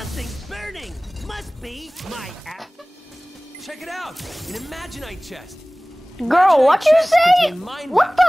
Something's burning. Must be my app. Check it out, an Imaginite chest. Girl, what you say? What the?